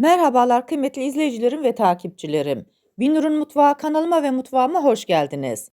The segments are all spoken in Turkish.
Merhabalar kıymetli izleyicilerim ve takipçilerim. Binur'un Mutfağı kanalıma ve mutfağıma hoş geldiniz.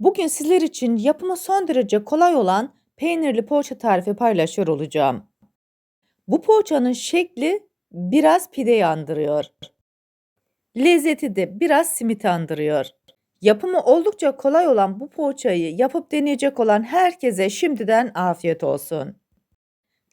Bugün sizler için yapımı son derece kolay olan peynirli poğaça tarifi paylaşıyor olacağım. Bu poğaçanın şekli biraz pideyi andırıyor. Lezzeti de biraz simit andırıyor. Yapımı oldukça kolay olan bu poğaçayı yapıp deneyecek olan herkese şimdiden afiyet olsun.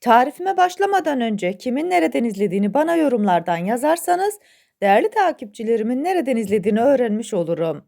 Tarifime başlamadan önce kimin nereden izlediğini bana yorumlardan yazarsanız değerli takipçilerimin nereden izlediğini öğrenmiş olurum.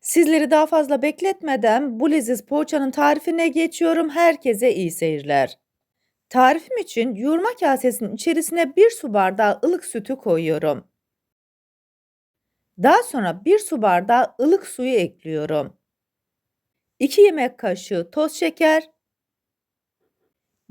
Sizleri daha fazla bekletmeden bu leziz poğaçanın tarifine geçiyorum. Herkese iyi seyirler. Tarifim için yoğurma kasesinin içerisine bir su bardağı ılık sütü koyuyorum. Daha sonra 1 su bardağı ılık suyu ekliyorum. 2 yemek kaşığı toz şeker,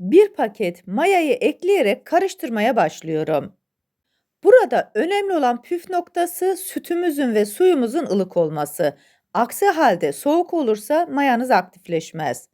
1 paket mayayı ekleyerek karıştırmaya başlıyorum. Burada önemli olan püf noktası sütümüzün ve suyumuzun ılık olması. Aksi halde soğuk olursa mayanız aktifleşmez.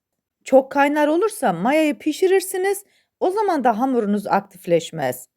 Çok kaynar olursa mayayı pişirirsiniz, o zaman da hamurunuz aktifleşmez.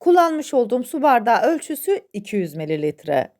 Kullanmış olduğum su bardağı ölçüsü 200 mililitre.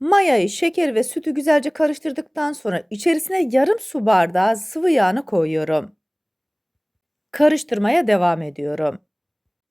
Mayayı, şeker ve sütü güzelce karıştırdıktan sonra içerisine yarım su bardağı sıvı yağını koyuyorum. Karıştırmaya devam ediyorum.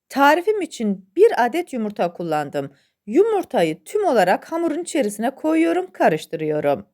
Tarifim için bir adet yumurta kullandım. Yumurtayı tüm olarak hamurun içerisine koyuyorum, karıştırıyorum.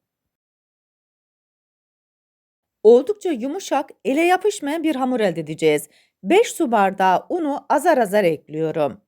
Oldukça yumuşak, ele yapışmayan bir hamur elde edeceğiz. 5 su bardağı unu azar azar ekliyorum.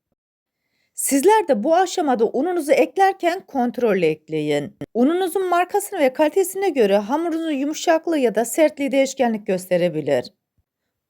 Sizler de bu aşamada ununuzu eklerken kontrollü ekleyin. Ununuzun markasına ve kalitesine göre hamurunuzun yumuşaklığı ya da sertliği değişkenlik gösterebilir.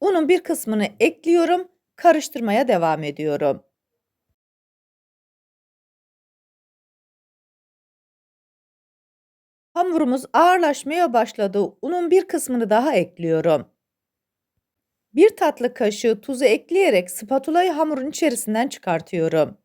Unun bir kısmını ekliyorum, karıştırmaya devam ediyorum. Hamurumuz ağırlaşmaya başladı. Unun bir kısmını daha ekliyorum. Bir tatlı kaşığı tuzu ekleyerek spatulayı hamurun içerisinden çıkartıyorum.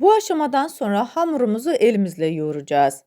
Bu aşamadan sonra hamurumuzu elimizle yoğuracağız.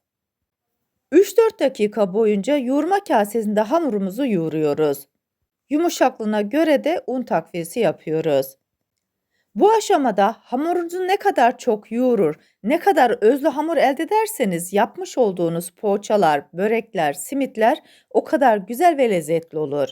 3-4 dakika boyunca yoğurma kasesinde hamurumuzu yoğuruyoruz. Yumuşaklığına göre de un takviyesi yapıyoruz. Bu aşamada hamurunuzu ne kadar çok yoğurur, ne kadar özlü hamur elde ederseniz yapmış olduğunuz poğaçalar, börekler, simitler o kadar güzel ve lezzetli olur.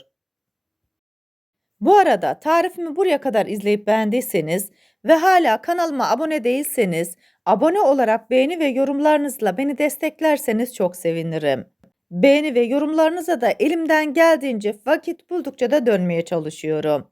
Bu arada tarifimi buraya kadar izleyip beğendiyseniz ve hala kanalıma abone değilseniz abone olarak beğeni ve yorumlarınızla beni desteklerseniz çok sevinirim. Beğeni ve yorumlarınıza da elimden geldiğince vakit buldukça da dönmeye çalışıyorum.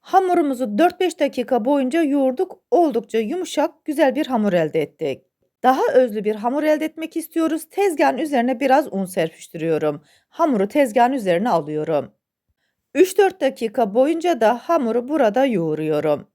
Hamurumuzu 4-5 dakika boyunca yoğurduk. Oldukça yumuşak, güzel bir hamur elde ettik. Daha özlü bir hamur elde etmek istiyoruz. Tezgahın üzerine biraz un serpiştiriyorum. Hamuru tezgahın üzerine alıyorum. 3-4 dakika boyunca da hamuru burada yoğuruyorum.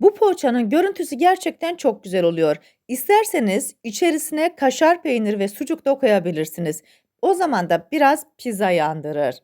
Bu poğaçanın görüntüsü gerçekten çok güzel oluyor. İsterseniz içerisine kaşar peynir ve sucuk da koyabilirsiniz. O zaman da biraz pizza andırır.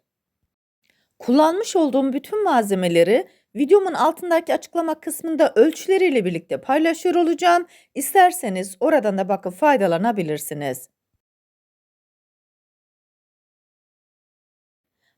Kullanmış olduğum bütün malzemeleri videomun altındaki açıklama kısmında ölçüleriyle birlikte paylaşıyor olacağım. İsterseniz oradan da bakıp faydalanabilirsiniz.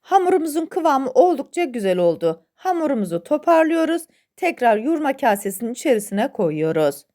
Hamurumuzun kıvamı oldukça güzel oldu. Hamurumuzu toparlıyoruz. Tekrar yoğurma kasesinin içerisine koyuyoruz.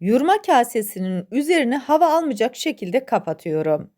Yoğurma kasesinin üzerini hava almayacak şekilde kapatıyorum.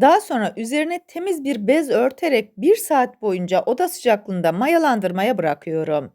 Daha sonra üzerine temiz bir bez örterek 1 saat boyunca oda sıcaklığında mayalandırmaya bırakıyorum.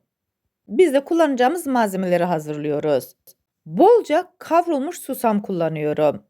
Biz de kullanacağımız malzemeleri hazırlıyoruz. Bolca kavrulmuş susam kullanıyorum.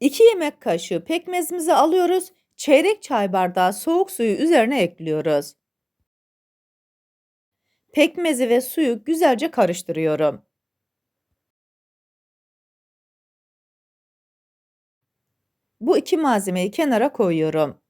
2 yemek kaşığı pekmezimizi alıyoruz. Çeyrek çay bardağı soğuk suyu üzerine ekliyoruz. Pekmezi ve suyu güzelce karıştırıyorum. Bu iki malzemeyi kenara koyuyorum.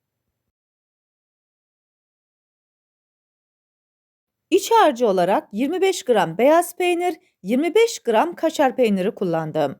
İç harcı olarak 25 gram beyaz peynir, 25 gram kaşar peyniri kullandım.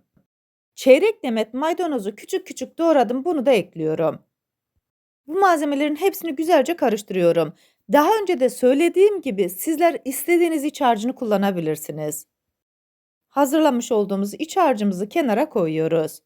Çeyrek demet maydanozu küçük küçük doğradım. Bunu da ekliyorum. Bu malzemelerin hepsini güzelce karıştırıyorum. Daha önce de söylediğim gibi sizler istediğiniz iç harcını kullanabilirsiniz. Hazırlamış olduğumuz iç harcımızı kenara koyuyoruz.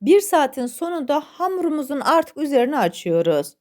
1 saatin sonunda hamurumuzun artık üzerini açıyoruz.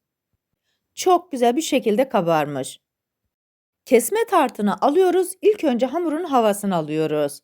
Çok güzel bir şekilde kabarmış. Kesme tartını alıyoruz. İlk önce hamurun havasını alıyoruz.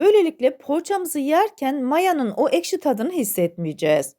Böylelikle poğaçamızı yerken mayanın o ekşi tadını hissetmeyeceğiz.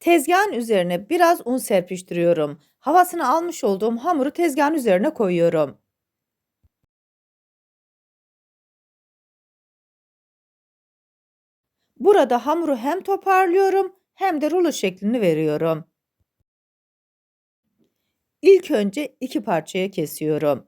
Tezgahın üzerine biraz un serpiştiriyorum. Havasını almış olduğum hamuru tezgahın üzerine koyuyorum. Burada hamuru hem toparlıyorum hem de rulo şeklini veriyorum. İlk önce iki parçaya kesiyorum.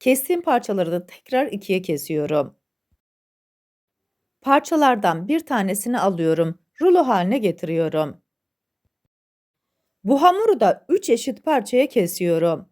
Kestiğim parçaları da tekrar ikiye kesiyorum. Parçalardan bir tanesini alıyorum, rulo haline getiriyorum. Bu hamuru da 3 eşit parçaya kesiyorum.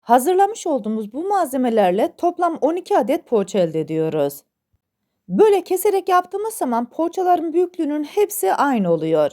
Hazırlamış olduğumuz bu malzemelerle toplam 12 adet poğaça elde ediyoruz. Böyle keserek yaptığımız zaman poğaçaların büyüklüğünün hepsi aynı oluyor.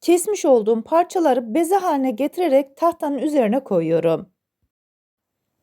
Kesmiş olduğum parçaları beze haline getirerek tahtanın üzerine koyuyorum.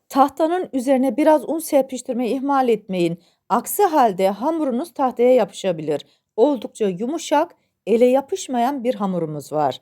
Tahtanın üzerine biraz un serpiştirmeyi ihmal etmeyin. Aksi halde hamurunuz tahtaya yapışabilir. Oldukça yumuşak, ele yapışmayan bir hamurumuz var.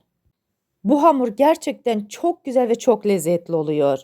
Bu hamur gerçekten çok güzel ve çok lezzetli oluyor.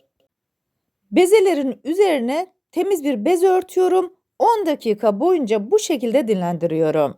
Bezelerin üzerine temiz bir bez örtüyorum. 10 dakika boyunca bu şekilde dinlendiriyorum.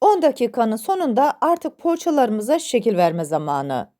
10 dakikanın sonunda artık poğaçalarımıza şekil verme zamanı.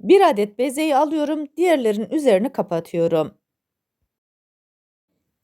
Bir adet bezeyi alıyorum, diğerlerin üzerini kapatıyorum.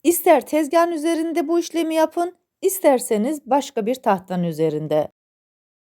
İster tezgahın üzerinde bu işlemi yapın, isterseniz başka bir tahtanın üzerinde.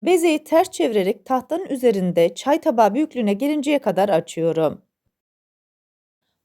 Bezeyi ters çevirerek tahtanın üzerinde çay tabağı büyüklüğüne gelinceye kadar açıyorum.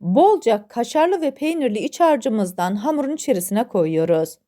Bolca kaşarlı ve peynirli iç harcımızdan hamurun içerisine koyuyoruz.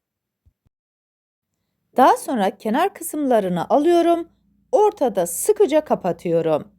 Daha sonra kenar kısımlarını alıyorum, ortada sıkıca kapatıyorum.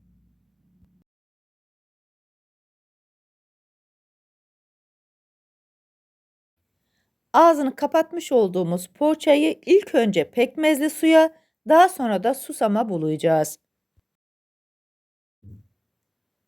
Ağzını kapatmış olduğumuz poğaçayı ilk önce pekmezli suya, daha sonra da susama bulayacağız.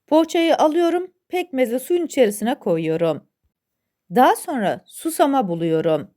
Poğaçayı alıyorum, pekmezi suyun içerisine koyuyorum. Daha sonra susama buluyorum.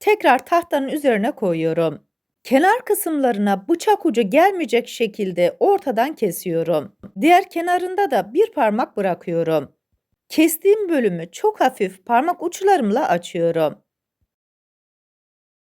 Tekrar tahtanın üzerine koyuyorum. Kenar kısımlarına bıçak ucu gelmeyecek şekilde ortadan kesiyorum. Diğer kenarında da bir parmak bırakıyorum. Kestiğim bölümü çok hafif parmak uçlarımla açıyorum.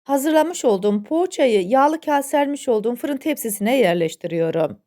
Hazırlamış olduğum poğaçayı yağlı kağıt sermiş olduğum fırın tepsisine yerleştiriyorum.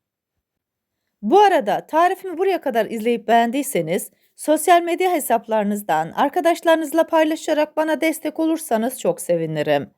Bu arada tarifimi buraya kadar izleyip beğendiyseniz sosyal medya hesaplarınızdan arkadaşlarınızla paylaşarak bana destek olursanız çok sevinirim.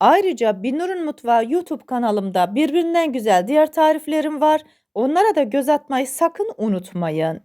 Ayrıca Binur'un Mutfağı YouTube kanalımda birbirinden güzel diğer tariflerim var. Onlara da göz atmayı sakın unutmayın.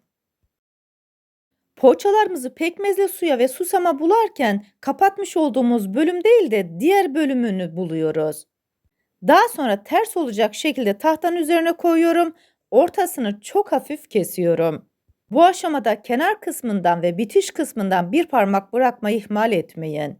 Poğaçalarımızı pekmezli suya ve susama bularken kapatmış olduğumuz bölüm değil de diğer bölümünü buluyoruz. Daha sonra ters olacak şekilde tahtanın üzerine koyuyorum. Ortasını çok hafif kesiyorum. Bu aşamada kenar kısmından ve bitiş kısmından bir parmak bırakmayı ihmal etmeyin.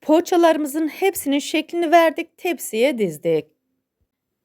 Poğaçalarımızın hepsinin şeklini verdik, tepsiye dizdik.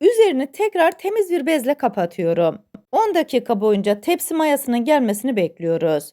Üzerini tekrar temiz bir bezle kapatıyorum. 10 dakika boyunca tepsi mayasının gelmesini bekliyoruz.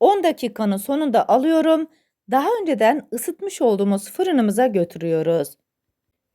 10 dakikanın sonunda alıyorum. Daha önceden ısıtmış olduğumuz fırınımıza götürüyoruz.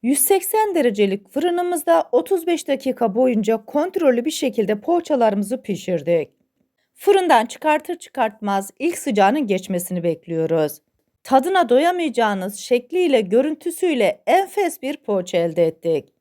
180 derecelik fırınımızda 35 dakika boyunca kontrollü bir şekilde poğaçalarımızı pişirdik. Fırından çıkartır çıkartmaz ilk sıcağının geçmesini bekliyoruz. Tadına doyamayacağınız şekliyle, görüntüsüyle enfes bir poğaça elde ettik.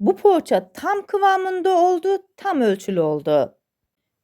Bu poğaça tam kıvamında oldu, tam ölçülü oldu.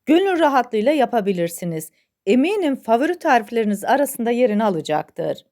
Gönül rahatlığıyla yapabilirsiniz. Eminim favori tarifleriniz arasında yerini alacaktır.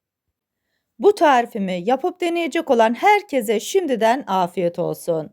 Bu tarifimi yapıp deneyecek olan herkese şimdiden afiyet olsun.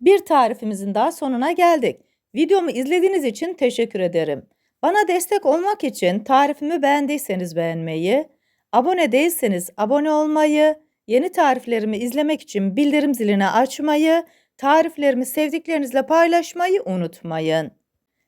Bir tarifimizin daha sonuna geldik. Videomu izlediğiniz için teşekkür ederim. Bana destek olmak için tarifimi beğendiyseniz beğenmeyi, abone değilseniz abone olmayı, yeni tariflerimi izlemek için bildirim zilini açmayı, tariflerimi sevdiklerinizle paylaşmayı unutmayın.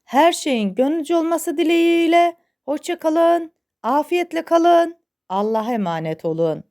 Her şeyin gönlünüzce olması dileğiyle, hoşça kalın, afiyetle kalın. Allah'a emanet olun.